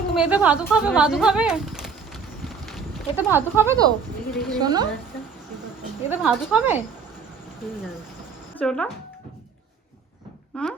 তুমি এতে ভাতু খাবে ভাতু খাবে? এতে ভাতু খাবে তো? শোনো। এতে ভাতু খাবে? ওটা হুম?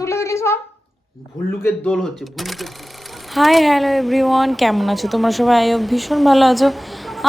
তুলে দিলি সব। ভল্লুকের দোল হচ্ছে ভল্লুকের। হাই হ্যালো এভরিওয়ান কেমন আছো? তোমরা সবাই আই হোপ ভীষণ ভালো আছো।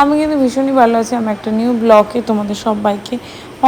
আমি কিন্তু ভীষণই ভালো আছি। আমি একটা নিউ ব্লগে তোমাদের সবাইকে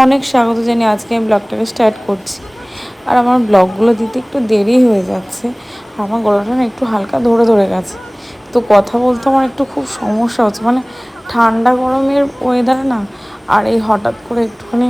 অনেক স্বাগত জানিয়ে আজকে আমি ব্লগটাকে স্টার্ট করছি। আর আমার ব্লগগুলো দিতে একটু দেরি হয়ে যাচ্ছে। আর আমার গলাটা না একটু হালকা ধরে ধরে গেছে। তো কথা বলতে আমার একটু খুব সমস্যা হচ্ছে। মানে ঠান্ডা গরমের ওয়েদারে না আর এই হঠাৎ করে একটুখানি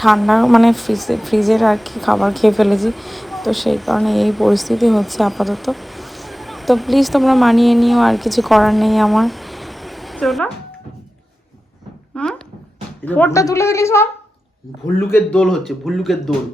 ঠান্ডা মানে ফ্রিজে ফ্রিজের আর কি খাবার খেয়ে ফেলেছি। তো সেই কারণে এই পরিস্থিতি হচ্ছে আপাতত। তো প্লিজ তোমরা মানিয়ে নিও আর কিছু করার নেই আমার। তুলে দিলি সব? ভল্লুকের দোল হচ্ছে ভুল্লুকের দোল।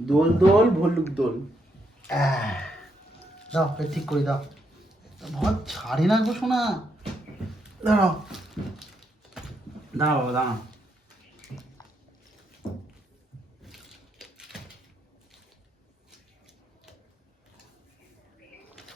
দোল দোল ভল্লুক দোল। দাও ঠিক করে দাও। ভর ছাড়ে না গো শোনা দাঁড়াও। দাঁড়াও বাবা দাঁড়াও।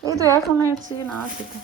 এই তো এখন এসছি না আছে তো।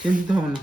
চিন্তা হবে না।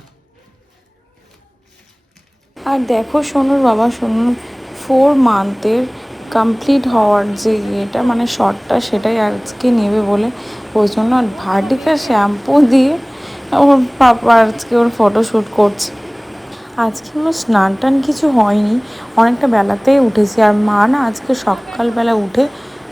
আর দেখো সোনুর বাবা সোনুর ফোর মান্থের কমপ্লিট হওয়ার যে ইয়েটা মানে শর্টটা সেটাই আজকে নেবে বলে ওই জন্য আর ভার্টিকা শ্যাম্পু দিয়ে ওর পাপা আজকে ওর ফটো শ্যুট করছে। আজকে আমার স্নান টান কিছু হয়নি, অনেকটা বেলাতেই উঠেছি। আর মা না আজকে সকালবেলা উঠে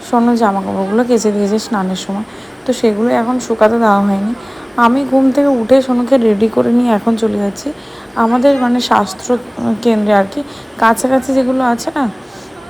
সোনো জামা কাপড়গুলো কেচে দিয়েছে স্নানের সময়। তো সেগুলো এখন শুকাতে দেওয়া হয়নি। আমি ঘুম থেকে উঠে সোনুকে রেডি করে নিয়ে এখন চলে যাচ্ছি। আমাদের মানে স্বাস্থ্য কেন্দ্রে আর কি। কাছাকাছি যেগুলো আছে না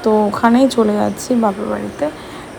তো ওখানেই চলে যাচ্ছি বাপের বাড়িতে।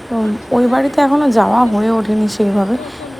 তো ওই বাড়িতে এখনও যাওয়া হয়ে ওঠেনি সেইভাবে।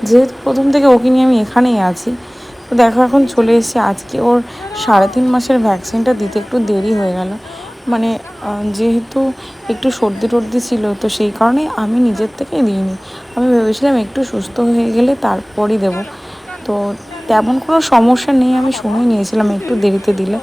যেহেতু প্রথম থেকে ওকে নিয়ে আমি এখানেই আছি, তো দেখো এখন চলে এসেছি। আজকে ওর সাড়ে তিন মাসের ভ্যাকসিনটা দিতে একটু দেরি হয়ে গেল। মানে যেহেতু একটু সর্দি টর্দি ছিল, তো সেই কারণে আমি নিজের থেকেই দিইনি। আমি ভেবেছিলাম একটু সুস্থ হয়ে গেলে তারপরই দেবো। তো তেমন কোনো সমস্যা নেই, আমি শুনে নিয়েছিলাম একটু দেরিতে দিলে।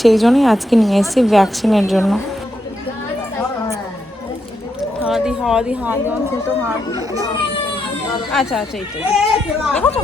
সেই জন্যই আজকে নিয়ে এসেছি ভ্যাকসিনের জন্য। দি হাওয়া দি দি আমার ছোট হাওয়া আচ্ছা আচ্ছা এই তো দেখো তো।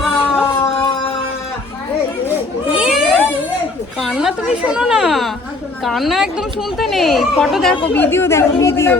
কান্না তুমি শোনো না। কান্না একদম শুনতে নেই। ফটো দেখো ভিডিও দেখো ভিডিও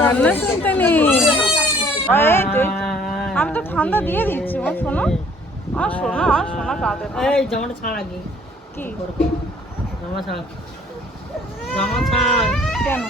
কান্না শুনতে নেই। আমি তো ঠান্ডা দিয়ে দিচ্ছি আমার শোনো। আর শোনো আর শোনা কাঁদে এই জামাটা ছাড় আগে। কি? জামা ছাড়। জামা ছাড়। কেন?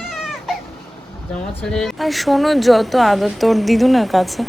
আর শোনো, যত আদর তোর দিদুনের কাছে,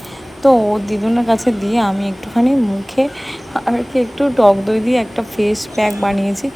তো ওর দিদুনের কাছে দিয়ে আমি একটুখানি মুখে আর কি একটু টক দই দিয়ে একটা ফেস প্যাক বানিয়েছি।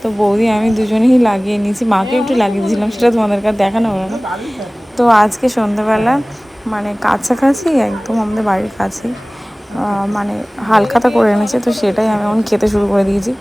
তো বৌদি, আমি দুজনেই লাগিয়ে নিয়েছি। মাকে একটু লাগিয়ে দিয়েছিলাম, সেটা তোমাদের কাছে দেখানো হলো না। তো আজকে সন্ধ্যাবেলা মানে কাছাকাছি, একদম আমাদের বাড়ির কাছেই মানে হালখাতা করে এনেছে, তো সেটাই আমি এখন খেতে শুরু করে দিয়েছি।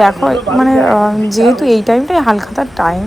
দেখো মানে যেহেতু এই টাইমটাই হালখাতার টাইম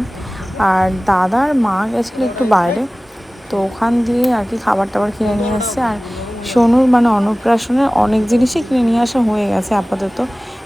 আর দাদার মা গেছিল একটু বাইরে তো ওখান দিয়ে আর কি খাবার টাবার কিনে নিয়ে এসছে। আর সোনুর মানে অন্নপ্রাশনের অনেক জিনিসই কিনে নিয়ে আসা হয়ে গেছে আপাতত।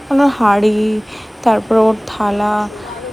মানে ওর হাঁড়ি তারপরে ওর থালা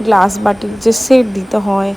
গ্লাস বাটির যে সেট দিতে হয়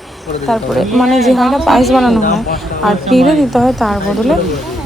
তারপরে মানে যে হাঁড়িটা পায়েস বানানো হয় আর পিড়ে দিতে হয় তার বদলে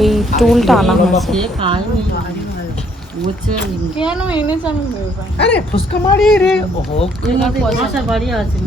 এই টুলটা আনা হয়েছে। কেন এনেছে আমি আরে ফুসকা মারি রে। বাড়ি আছে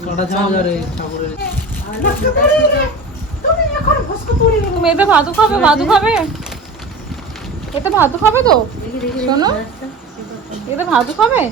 মা কটা জামা রে ঠাকুরের? তুমি এতে ভাতু খাবে ভাতু খাবে? এতে ভাতু খাবে তো? শোনো এতে ভাতু খাবে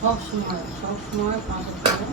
সব সময় পাঁচশো টাকা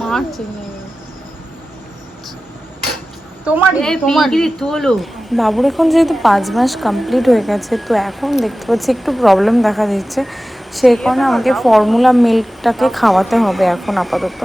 মারছে তোমার তোমার তোলো। বাবুর এখন যেহেতু পাঁচ মাস কমপ্লিট হয়ে গেছে তো এখন দেখতে পাচ্ছি একটু প্রবলেম দেখা দিচ্ছে। সেই কারণে আমাকে ফর্মুলা মিল্কটাকে খাওয়াতে হবে এখন আপাতত।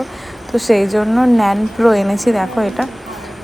তো সেই জন্য ন্যান প্রো এনেছি দেখো এটা।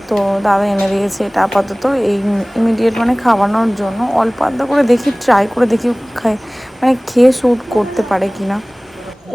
তো দাদা এনে দিয়েছে এটা আপাতত। এই ইমিডিয়েট মানে খাওয়ানোর জন্য অল্প আধা করে দেখি ট্রাই করে দেখি খাই মানে খেয়ে শ্যুট করতে পারে কি না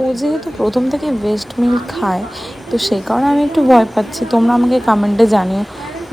ও যেহেতু প্রথম থেকে বেস্ট মিল্ক খায় তো সেই কারণে আমি একটু ভয় পাচ্ছি। তোমরা আমাকে কমেন্টে জানিও।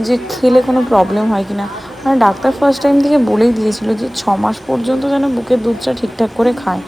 যে খেলে কোনো প্রবলেম হয় কি না মানে ডাক্তার ফার্স্ট টাইম থেকে বলেই দিয়েছিল যে ছ মাস পর্যন্ত যেন বুকের দুধটা ঠিকঠাক করে খায়।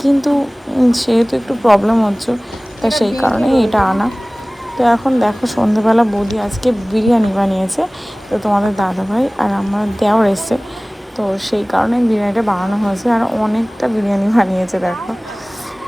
কিন্তু সেহেতু একটু প্রবলেম হচ্ছে তা সেই কারণেই এটা আনা। তো এখন দেখো সন্ধেবেলা বৌদি আজকে বিরিয়ানি বানিয়েছে। তো তোমাদের দাদাভাই আর আমার দেওয়ার এসছে। তো সেই কারণে বিরিয়ানিটা বানানো হয়েছে আর অনেকটা বিরিয়ানি বানিয়েছে দেখো।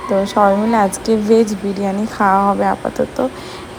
তো সবাই মিলে আজকে ভেজ বিরিয়ানি খাওয়া হবে আপাতত।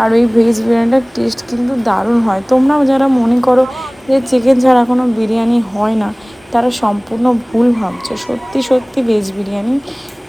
আর ওই ভেজ বিরিয়ানিটার টেস্ট কিন্তু দারুণ হয়। তোমরাও যারা মনে করো যে চিকেন ছাড়া কোনো বিরিয়ানি হয় না, তারা সম্পূর্ণ ভুল ভাবছে। সত্যি সত্যি ভেজ বিরিয়ানি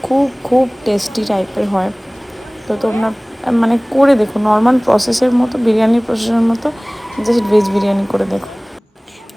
খুব খুব টেস্টি টাইপের হয়। তো তোমরা মানে করে দেখো। নর্মাল প্রসেসের মতো, বিরিয়ানির প্রসেসের মতো জাস্ট ভেজ বিরিয়ানি করে দেখো।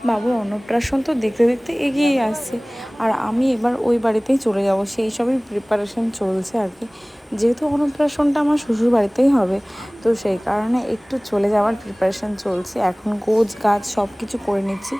বাবুর অন্নপ্রাশন তো দেখতে দেখতে এগিয়েই আসছে। আর আমি এবার ওই বাড়িতেই চলে যাব। সেই সবই প্রিপারেশন চলছে আর কি। যেহেতু অন্নপ্রাশনটা আমার শ্বশুর বাড়িতেই হবে, তো সেই কারণে একটু চলে যাওয়ার প্রিপারেশন চলছে। এখন গোছ গাছ সব কিছু করে নিচ্ছি।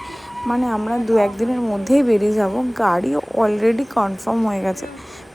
মানে আমরা দু একদিনের মধ্যেই বেরিয়ে যাব। গাড়ি অলরেডি কনফার্ম হয়ে গেছে।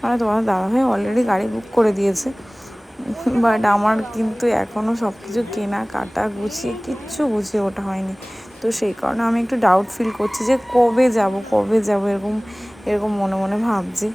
মানে তোমার দাদা দাদাভাই অলরেডি গাড়ি বুক করে দিয়েছে। বাট আমার কিন্তু এখনও সব কিছু কেনা কাটা গুছিয়ে কিচ্ছু গুছিয়ে ওঠা হয়নি। তো সেই কারণে আমি একটু ডাউট ফিল করছি যে কবে যাব কবে যাব এরকম এরকম মনে মনে ভাবছি।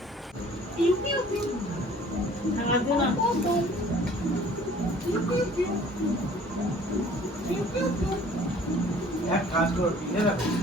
এক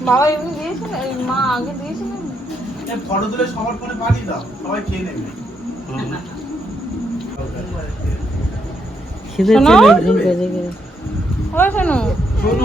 বাবা এমনি দিয়েছিলেন এই মা আগে দিয়েছিলেন ফটো তুলে সবার ফোনে পাঠিয়ে দাও সবাই খেয়ে নেবে। ওই শোনো।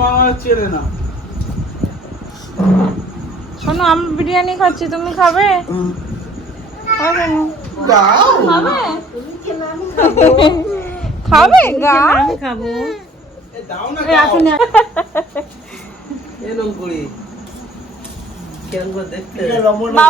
আমার চেনে না। শোনো আমি বিরিয়ানি খাচ্ছি তুমি খাবে? খাবে গা?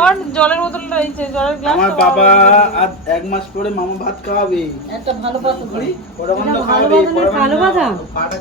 আমি জলের বোতল রয়েছে জলের গ্লাস আমার বাবা আজ এক মাস পরে মামা ভাত খাওয়াবে। একটা ভালো কথা করি? খাওয়াবে পাটা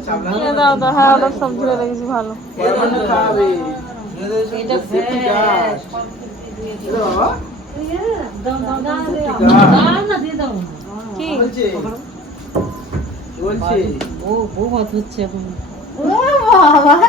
দাও দাও হ্যাঁ ওটা ভালো। খাওয়াবে।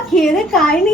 খেয়ে খাইনি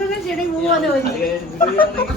করে সেটাই হয়েছে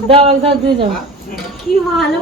দাও দিয়ে যাও কি ভালো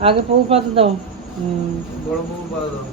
আগে পৌ পাতা দাও হুম বড় পাতা দাও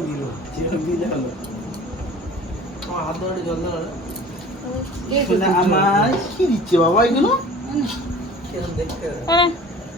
দিল। আমার হাত ধরে জল আমার কি দিচ্ছে বাবা এগুলো?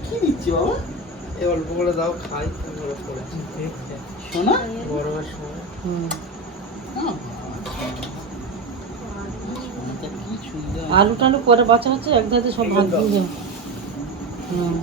কি দিচ্ছে বাবা? এই অল্প করে দাও খাই শোনা গরমের সময়। আলু টালু পরে বাঁচা হচ্ছে এক ধারে সব ভাত দিয়ে। হুম।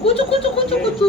কুচু কুচু কুচু কুচু।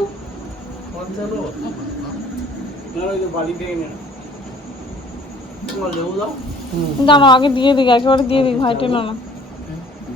দাঁড়াও আগে দিয়ে দিই একেবারে দিয়ে দিই ভাই টেনো না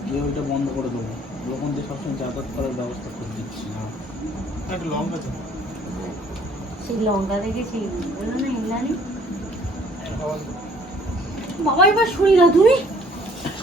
দিয়ে ওইটা বন্ধ করে দেবো। লোকন দিয়ে সবসময় যাতায়াত করার ব্যবস্থা করে দিচ্ছি না। একটা লঙ্কা সেই লঙ্কা দেখেছি। বলল না বাবা এবার তুমি।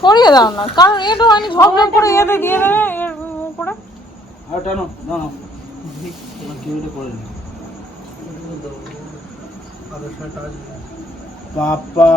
সরিয়ে দাও না কারণ এটা হয়নি ঝগড়া করে এতে দিয়ে দেবে এর করে। আর টানো না না তোমার করে নি। আদা শাটা আসবে বাবা।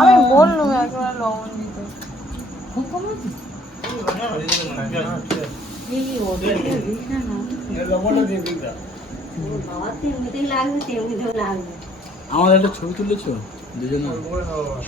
আমি বললাম একেবারে লবণ দিতে। খুব কম আমাদের একটা ছবি তুলেছো? দুজনে।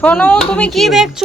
শোনো তুমি কি দেখছ?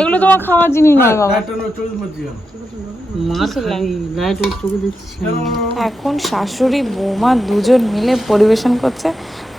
এগুলো তোমার খাওয়ার জিনিস নয় বাবা। চোখে দিচ্ছিস এখন শাশুড়ি বৌমা দুজন মিলে পরিবেশন করছে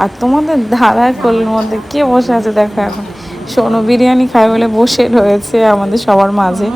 আর তোমাদের ধারার কোলের মধ্যে কে বসে আছে দেখো এখন। সোনু বিরিয়ানি খায় বলে বসে রয়েছে আমাদের সবার মাঝে।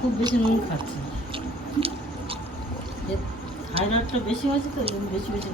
খুব বেশি নুন খাচ্ছে। থাইরয়েডটা বেশি হয়েছে তো জন্য বেশি বেশি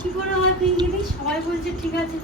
কি করে হয় পিঙ্কি সবাই বলছে ঠিক আছে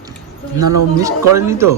না না ও করেনি তো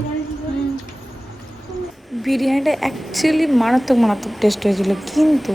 বিরিয়ানিটা অ্যাকচুয়ালি মারাত্মক মারাত্মক টেস্ট হয়েছিল কিন্তু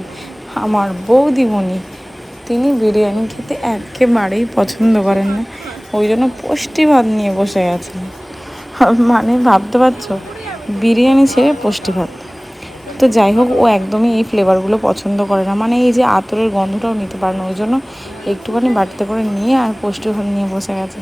আমার বৌদিমণি তিনি বিরিয়ানি খেতে একেবারেই পছন্দ করেন না ওই জন্য পুষ্টি ভাত নিয়ে বসে গেছেন মানে ভাবতে পারছ বিরিয়ানি ছেড়ে পুষ্টি ভাত তো যাই হোক ও একদমই এই ফ্লেভারগুলো পছন্দ করে না। মানে এই যে আতরের গন্ধটাও নিতে পারে না ওই জন্য একটুখানি বাটিতে করে নিয়ে আর পোস্ট ওখানে নিয়ে বসে গেছে।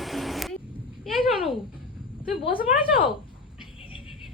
এই শোনো তুমি বসে পড়েছো?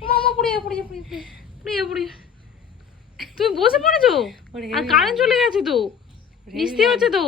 মামা পড়ে পড়ে পড়ে পড়ে পড়ে তুমি বসে পড়েছো? আর কারেন্ট চলে গেছে তো? বৃষ্টি হচ্ছে তো?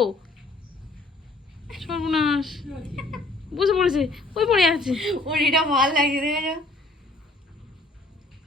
সর্বনাশ। বসে পড়েছে ওই পড়ে আছে। ওরিটা ভালো লাগছে দেখেছ?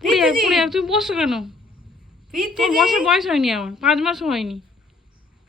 পড়ে যায় পড়ে যায় তুমি বসো কেন? তোমার বসার বয়স হয়নি এখন পাঁচ মাস হয়নি।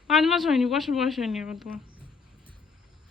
পাঁচ মাস হয়নি বসার বয়স হয়নি এখন তোমার।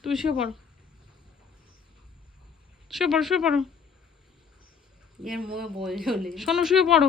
তুমি শুয়ে পড়ো। শুয়ে পড়ো শুয়ে পড়ো। এর মুখে বল চলে শোনো শুয়ে পড়ো।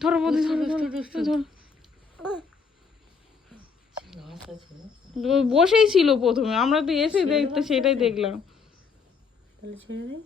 ধরো বদি ধরো ধরো ধরো বসেই ছিল প্রথমে আমরা তো এসে দেখতে সেটাই দেখলাম। তাহলে ছেড়ে দে।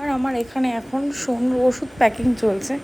আর আমার এখানে এখন সোনুর ওষুধ প্যাকিং চলছে।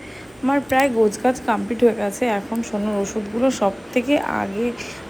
আমার প্রায় গোছগাছ কমপ্লিট হয়ে গেছে। এখন সোনুর ওষুধগুলো সব থেকে আগে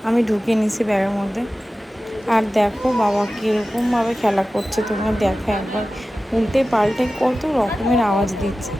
আমি ঢুকিয়ে নিয়েছি ব্যাগের মধ্যে। আর দেখো বাবা কীরকমভাবে খেলা করছে তোমরা দেখো একবার। উল্টে পাল্টে কত রকমের আওয়াজ দিচ্ছে।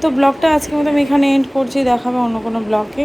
তো ব্লগটা আজকের মতো আমি এখানে এন্ড করছি। দেখাবে অন্য কোনো ব্লগে।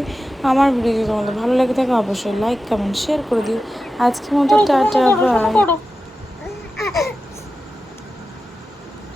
আমার ভিডিও যদি তোমাদের ভালো লাগে থাকে অবশ্যই লাইক কমেন্ট শেয়ার করে দিও। আজকের মতো টাটা বাই পড়ো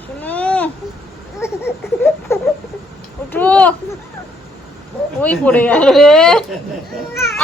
শোনো ওঠো ওই পড়ে গেল রে।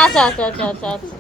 আচ্ছা আচ্ছা আচ্ছা আচ্ছা আচ্ছা।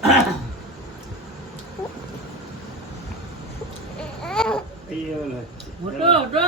ওটো ওটো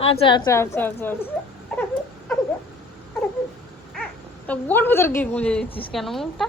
আচ্ছা আচ্ছা আচ্ছা আচ্ছা আচ্ছা। তা বোন ভেতর গিয়ে গুঁজে দিচ্ছিস কেন মুখটা?